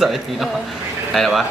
สวัสดีเนาะอะไรหรอวะ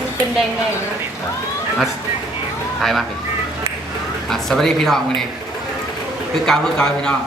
มันเป็นแดงแดงๆนะมาทายมาพี่อะสวัสดีพี่น้องวันนี้คือเกาคือเกาพี่น้อง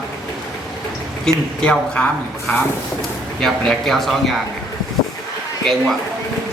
กินแก้วค้ามหรือค้ามแก้วแปลกแก้วซองอย่างไงแกงหวะ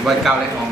วันเก่าเลยของ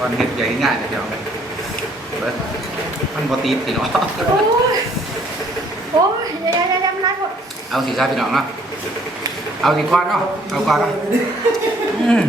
วันเห็ดใหญ่ง่ายเลยเดี๋ยวเลยเบิดมันบตีตีเนาะ โอ้ยโอ้ยอยังยังยังนัดหมดเอาสีซาพี่น้องเนาะเอาสีก้อนเนาะเอาก้อนเนาะอืม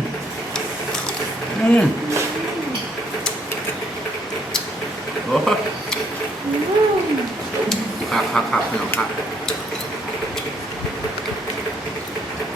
อืมโอ้ครับครับครับพี่น้องครับ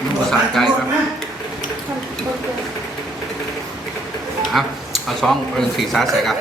นุ่มภาษานใจครับอะเอาช้องเป็นสีซาใส่ครับ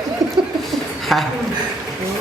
ฮะ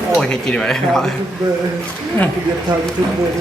โอ้ยให้กินไปเลยยูทูบเบอร์เดี๋ยวทำยูทูบเบอร์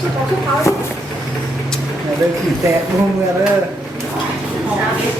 ชุดของชุดเขาอย่าได้ขี่แตะมือมือเด้อสามสี่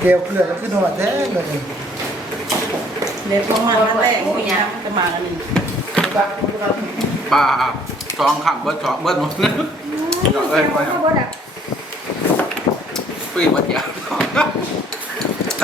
เกลียวเกลือแล้วขึ้นหัวแท้เลยเล็บของมันนั่นแหละงูยามันจะมากันหนึ่งปลาจองขับเบิดจองเบิดหมดนะจองเลยไปข้าวบดอะปีบัดเดียว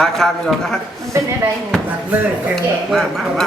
ราคาไม่รองนะฮะมันเป็นอะไรหนึ่งอัดเลยแกงแบบมามามา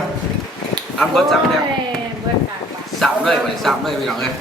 อัพเบิดจับเนี่ยโอ้เบิดกลางปากสับเลยไปสับเลยไปลองเลย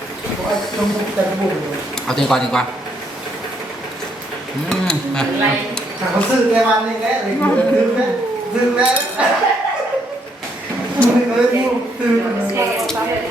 ต้มแต่บุ๋มเอาตีก่อนตีก่อนอืมมาอะไรเขาซื้อแกวันนี้แหละเลยซื้อแล้วซื้อแล้วเลยซื้อมัน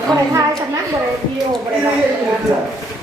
บริทายสำนักบริวิดีโอบริไลฟ์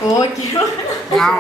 โอ้ยเกี่ยวเงา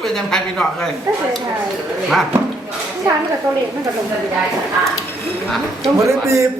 เป็นยังไงพี่น้องเลยก็เสียทายมา ทานมันกับตัวเล็กมันกับลงได้ ไม่ได้บีบริบีบ